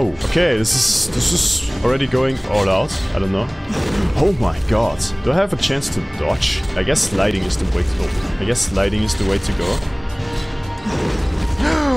Whoa. Okay, this is this is already going all out. I don't know. Oh my god. Do I have a chance to dodge? I guess sliding is the way to go. I guess sliding is the way to go.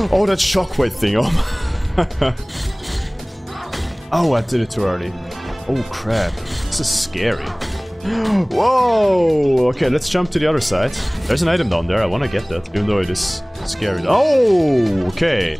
Oh, that shockwave thing. Oh, my- oh, I did it too early. Oh, crap. This is scary. Whoa! Okay, let's jump to the other side. There's an item down there. I want to get that, even though it is scary. Oh, okay.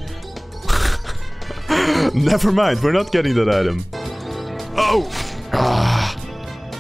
Never mind. We're not getting that item. Oh! Ah.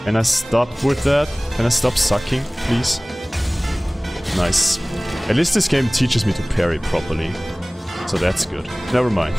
Can I stop with that? Can I stop sucking, please? Nice. At least this game teaches me to parry properly. So that's good. Never mind.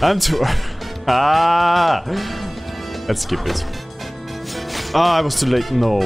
I'm too... ah! Let's skip it. Ah, I was too late. No.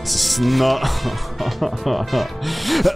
This is not...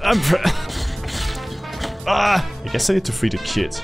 I'm Ah! I guess I need to free the kid.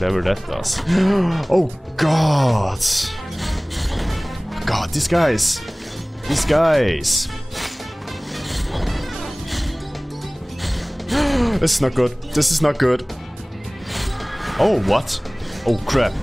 Whatever that does. Oh, God! God, these guys! These guys! This is not good. This is not good. Oh, what? Oh, crap.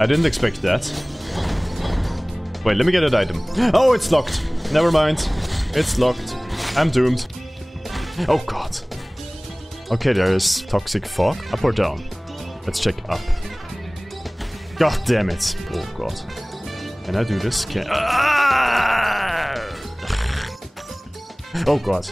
I didn't expect that. Wait, let me get that item. Oh, it's locked. Never mind. It's locked. I'm doomed. Oh, God. Okay, there is toxic fog. Up or down? Let's check up. God damn it. Oh, God. Can I do this? Can! Oh, God.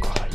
God?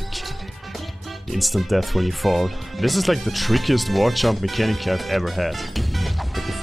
Instant death when you fall. This is like the trickiest war jump mechanic I've ever had.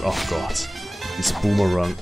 Oh god. This boomerang.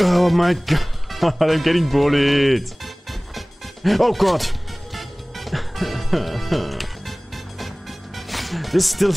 Oh my god. I'm getting bullied. Oh god. this still...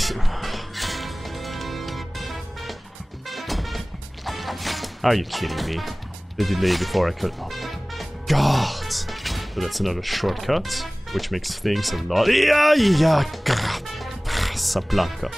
Are you kidding me? The delay before I could... Oh god. So that's another shortcut, which makes things a lot... Yeah, yeah, Sablanca.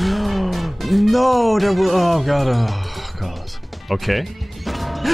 No, there will... Oh god, oh god. Okay.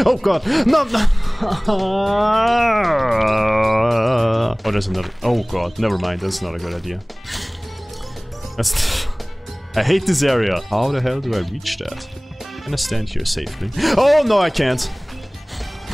Oh god, no, no! oh, there's another... Oh god, never mind, that's not a good idea. That's... I hate this area. How the hell do I reach that? I stand here safely? Oh, no, I can't.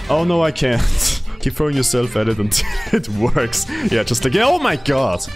Oh, no, I can't. Keep throwing yourself at it until it works. Yeah, just like... Oh my god!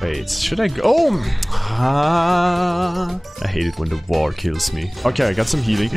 Wait, should I go? Oh! Ah, I hate it when the war kills me. Okay, I got some healing.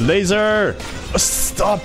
Laser! Stop!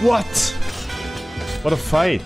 What? What a fight.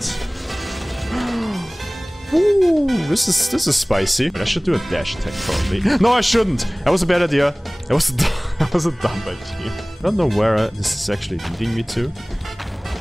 Ooh, this is this is spicy. But I should do a dash attack probably. No, I shouldn't. That was a bad idea. That was a, that wasn't done by idea. I don't know where uh, this is actually leading me to.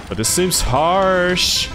But this seems harsh.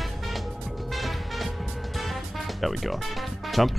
There we go. Jump.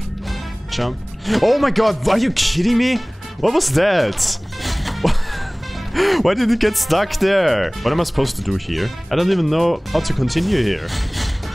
Jump. Oh my god, are you kidding me? What was that? Why did it get stuck there? What am I supposed to do here? I don't even know how to continue here.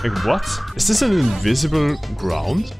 Like, what? Is this an invisible ground?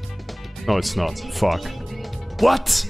No, it's not. Fuck. What?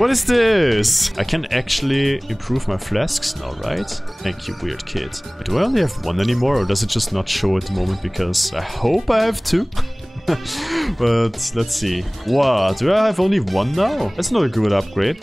What is this? I can actually improve my flasks now, right? Thank you, weird kid. Do I only have one anymore, or does it just not show at the moment? Because I hope I have two. but let's see. What? Do I have only one now? That's not a good upgrade.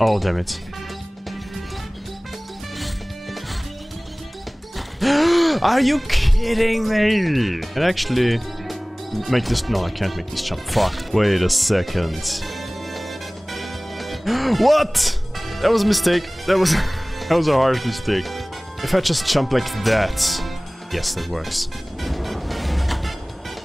Oh, damn it. Are you kidding me? And actually make this... No, I can't make this jump. Fuck. Wait a second. what? That was a mistake. That was... that was a harsh mistake. If I just jump like that... Yes, that works.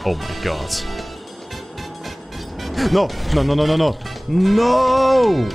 Oh my god. No! No, no, no, no, no! No!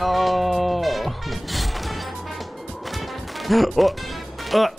Oh! oh! Uh.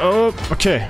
Oh, okay.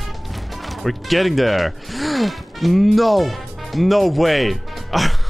We're getting there. No! No way!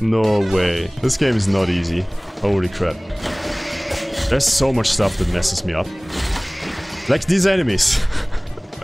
no way. This game is not easy. Holy crap. There's so much stuff that messes me up. Like these enemies.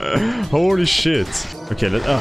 Holy shit. Okay, let uh,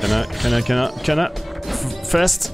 can I can I can I can I F fast?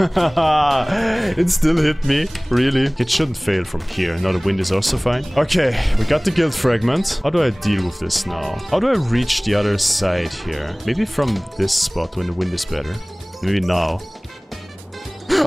it still hit me. Really? It shouldn't fail from here. Now the wind is also fine. Okay, we got the guilt fragment. How do I deal with this now? How do I reach the other side here? Maybe from this spot when the wind is better. Maybe now.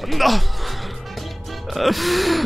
No!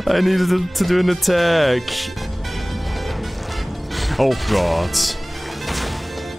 I needed to do an attack. Oh god.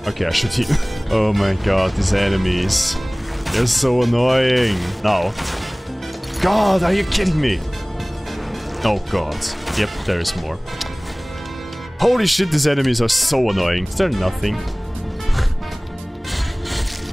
Okay, I should heal. Oh my god, these enemies. They're so annoying. Now. God, are you kidding me? Oh god. Yep, there is more. Holy shit, these enemies are so annoying. Is there nothing?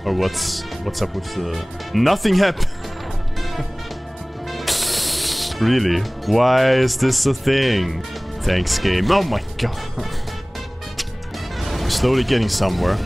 or what's what's up with the... Nothing happened. Really? Why is this a thing? Thanks, game. Oh my god. Slowly getting somewhere.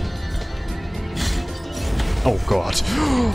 Oh god.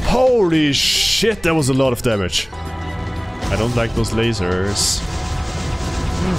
Holy shit, that was a lot of damage. I don't like those lasers.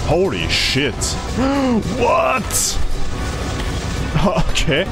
Holy shit. what? Okay.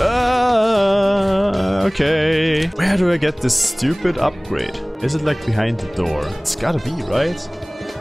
Uh, okay. Where do I get this stupid upgrade? Is it like behind the door? It's gotta be, right?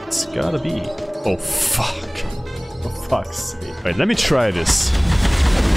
It's gotta be. Oh, fuck. For fuck's sake. Wait, let me try this.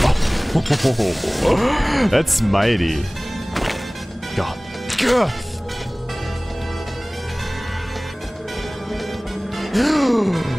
Oh, that's mighty. God. Gah.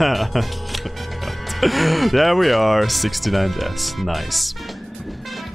there we are, 69 deaths. Nice.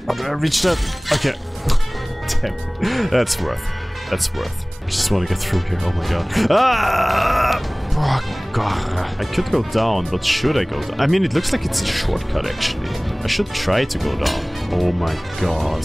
How did I reach that? Okay. Damn. That's worth. That's worth. I just want to get through here. Oh my god. Ah! Oh god. I could go down, but should I go down? I mean, it looks like it's a shortcut, actually. I should try to go down. Oh my god.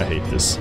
I hate this.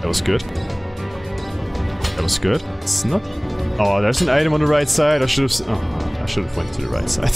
That was good. That was good. It's not... Oh, there's an item on the right side. I should have... Oh, I should have went to the right side.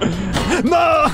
no!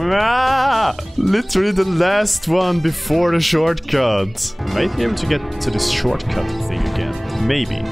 Ah! Literally the last one before the shortcut. Might be able to get to this shortcut thing again. Maybe.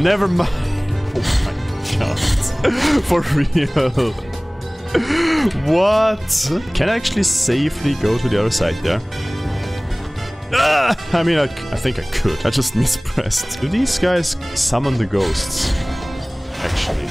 Never mind. Oh my god. For real. what? Can I actually safely go to the other side there? Ah! I mean, I, I think I could. I just mispressed. Do these guys summon the ghosts? Actually.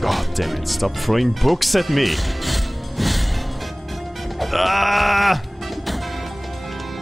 God damn it, stop throwing books at me! Ah!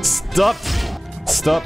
Stop! Stop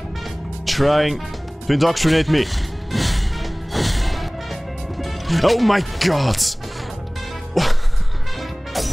trying to indoctrinate me! Oh my god!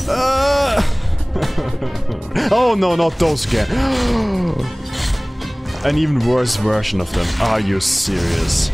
Ah! oh no, not those again! An even worse version of them. Are you serious?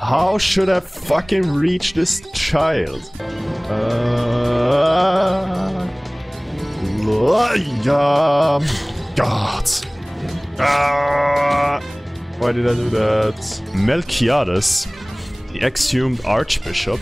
How should I fucking reach this child? Uh. God. Ah, why did I do that? Melchiades, the exhumed archbishop.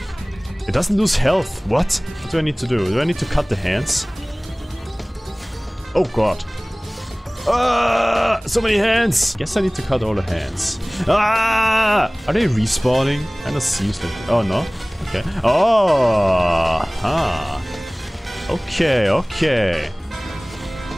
It doesn't lose health. What? What do I need to do? Do I need to cut the hands? Oh god. Ah! So many hands! Guess I need to cut all the hands. Ah! Are they respawning? Kinda seems like... Oh, no? Okay. Oh! Huh. Okay, okay.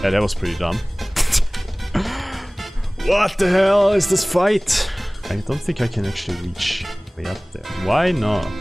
Yeah, that was pretty dumb. what the hell is this fight? I don't think I can actually reach way up there. Why not?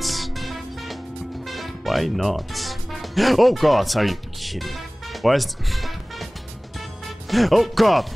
Why not? Oh god, are you kidding? Why is... Oh god!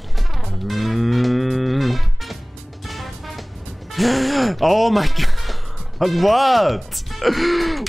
Oh my god! What?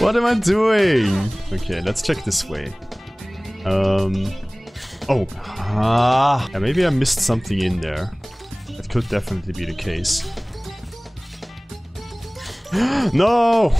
What am I doing? Okay, let's check this way. Um... Oh. Ah. Yeah, maybe I missed something in there. That could definitely be the case. no!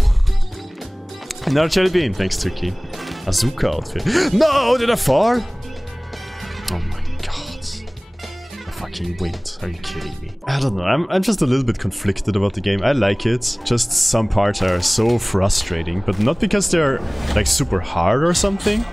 Another jelly bean. Thanks, Tuki. Azuka outfit. No! Did I fall? Fucking wind. Are you kidding me? I don't know. I'm, I'm just a little bit conflicted about the game. I like it. Just some parts are so frustrating. But not because they're like super hard or something.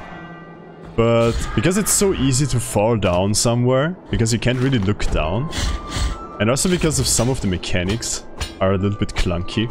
But because it's so easy to fall down somewhere. Because you can't really look down. And also because of some of the mechanics are a little bit clunky.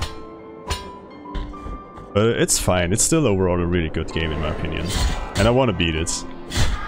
But it's fine. It's still overall a really good game in my opinion. And I want to beat it.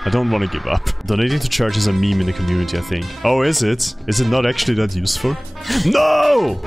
I don't want to give up. Donating to church is a meme in the community, I think. Oh, is it? Is it not actually that useful? No!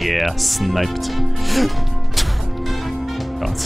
Yeah, sniped. God.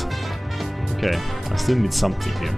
Okay, I still need something here.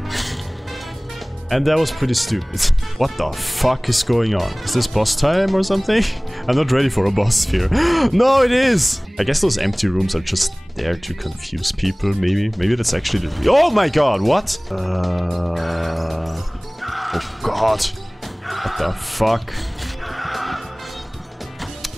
And that was pretty stupid. What the fuck is going on? Is this boss time or something? I'm not ready for a boss here. no, it is! I guess those empty rooms are just there to confuse people, maybe. Maybe that's actually the... Oh my god, what? Uh... Oh god. What the fuck?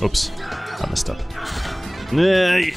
Oops. I messed up. Nay.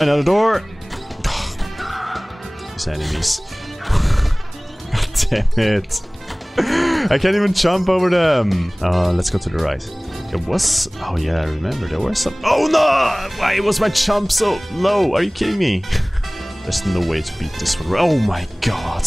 Another door. These enemies. God damn it. I can't even jump over them. Uh, let's go to the right. There was... Oh yeah, I remember. There were some... Oh no! Why was my jump so low? Are you kidding me? There's no way to beat this one. Oh my god.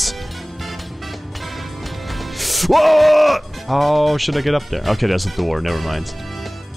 Whoa! How should I get up there? Okay, there's a door. Never mind.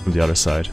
From the other side.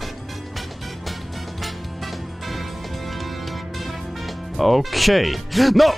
Okay. No!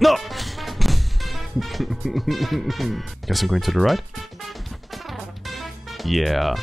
No! Guess I'm going to the right? Yeah.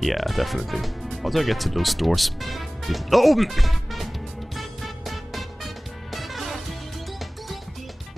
Yeah, definitely. How do I get to those doors? Oh!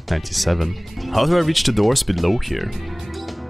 97. How do I reach the doors below here?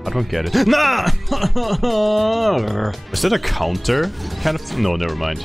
I don't get it. Nah! Is that a counter? Kind of... No, never mind.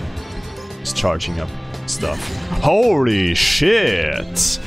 It's charging up stuff. Holy shit!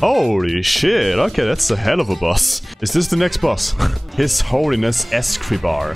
Holy shit, okay, that's a hell of a boss. Is this the next boss? His Holiness Escribar.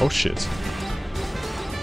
Oh shit.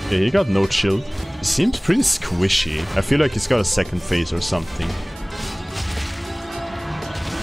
Yeah, he got no chill. He seems pretty squishy. I feel like he's got a second phase or something.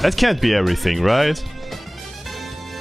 That can't be everything, right?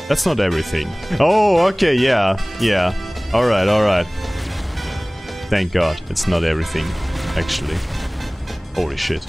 That's not everything. Oh, okay, yeah, yeah. Alright, alright. Thank god, it's not everything, actually. Holy shit.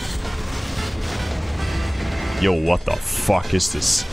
Yo, what the fuck is this?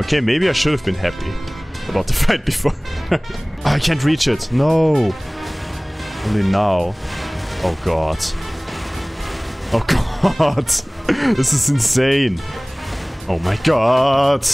Okay, maybe I should have been happy about the fight before. I can't reach it. No. Only now. Oh god. Oh god. this is insane. Oh my god.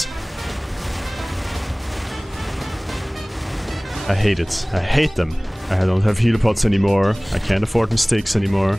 I hate it. I hate them. I don't have heal pots anymore. I can't afford mistakes anymore.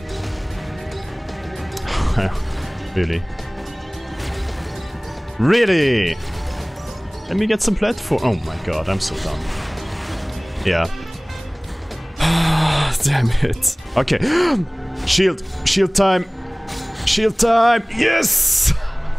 really. Really? Let me get some platform. Oh my god, I'm so dumb. Yeah. Damn it. Okay. Shield. Shield time. Shield time. Yes!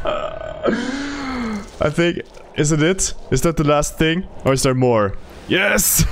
I think... Is it it? Is that the last thing? Or is there more? Yes!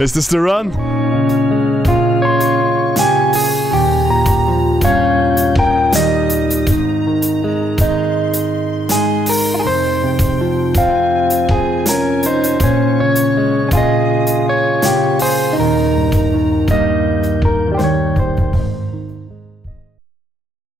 Is this the run?